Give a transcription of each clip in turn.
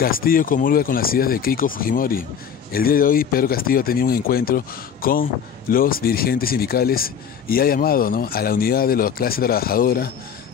Castillo comulga con las ideas de Keiko Fujimori. El día de hoy Pedro Castillo ha tenido un encuentro con los dirigentes sindicales y ha llamado ¿no? a la unidad de la clase trabajadora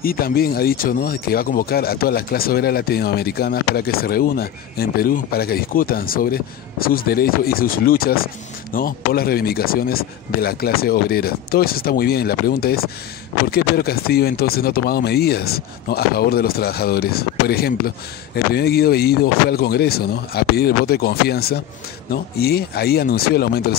y también ha dicho ¿no? que va a convocar a toda la clase obrera latinoamericana para que se reúna en Perú, para que discutan sobre sus derechos y sus luchas ¿no? por las reivindicaciones de la clase obrera. Todo eso está muy bien. La pregunta es, ¿por qué Pedro Castillo entonces no ha tomado medidas ¿no? a favor de los trabajadores? Por ejemplo, el primer Guido Bellido fue al Congreso ¿no? a pedir el voto de confianza ¿no? y ahí anunció el aumento del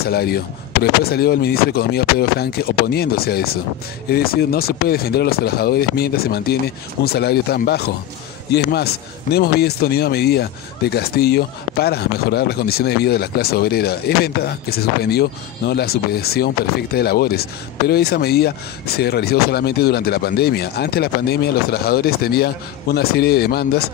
salario. Pero después salió el ministro de Economía Pedro Franque oponiéndose a eso. Es decir, no se puede defender a los trabajadores mientras se mantiene un salario tan bajo. Y es más, no hemos visto ni una medida de Castillo para mejorar las condiciones de vida de la clase obrera. Es verdad que se suspendió ¿no? la suspensión perfecta de labores, pero esa medida se realizó solamente durante la pandemia. Antes de la pandemia los trabajadores tenían una serie de demandas,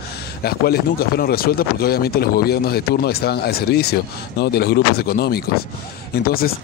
las cuales nunca fueron resueltas porque obviamente los gobiernos de turno estaban al servicio ¿no? de los grupos económicos. Entonces,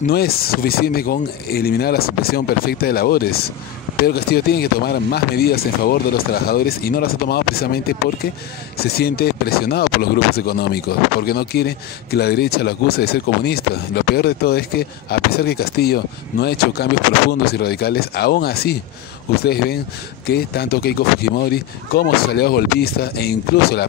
no es suficiente con eliminar la suspensión perfecta de labores. Pedro Castillo tiene que tomar más medidas en favor de los trabajadores y no las ha tomado precisamente porque se siente presionado por los grupos económicos, porque no quiere que la derecha lo acuse de ser comunista. Lo peor de todo es que, a pesar que Castillo no ha hecho cambios profundos y radicales, aún así ustedes ven que tanto Keiko Fujimori como sus aliados golpistas e incluso la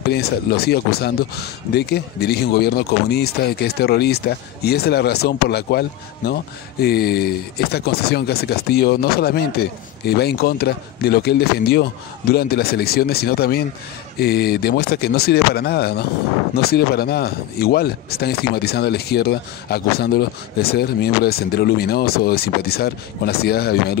prensa lo sigue acusando de que dirige un gobierno comunista, de que es terrorista y esa es la razón por la cual ¿no? Eh, esta concesión que hace Castillo no solamente va en contra de lo que él defendió durante las elecciones, sino también eh, demuestra que no sirve para nada, ¿no? No sirve para nada. Igual están estigmatizando a la izquierda, acusándolo de ser miembro del Sendero Luminoso, de simpatizar con las ideas de Abimael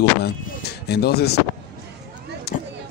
Guzmán. Entonces,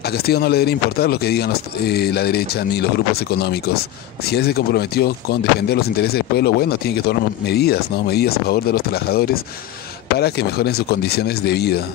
a Castillo no le debe importar lo que digan eh, la derecha ni los grupos económicos. Si él se comprometió con defender los intereses del pueblo, bueno, tiene que tomar medidas, ¿no? Medidas a favor de los trabajadores para que mejoren sus condiciones de vida.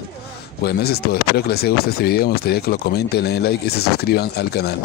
Bueno, eso es todo. Espero que les haya gustado este video. Me gustaría que lo comenten, le den like y se suscriban al canal.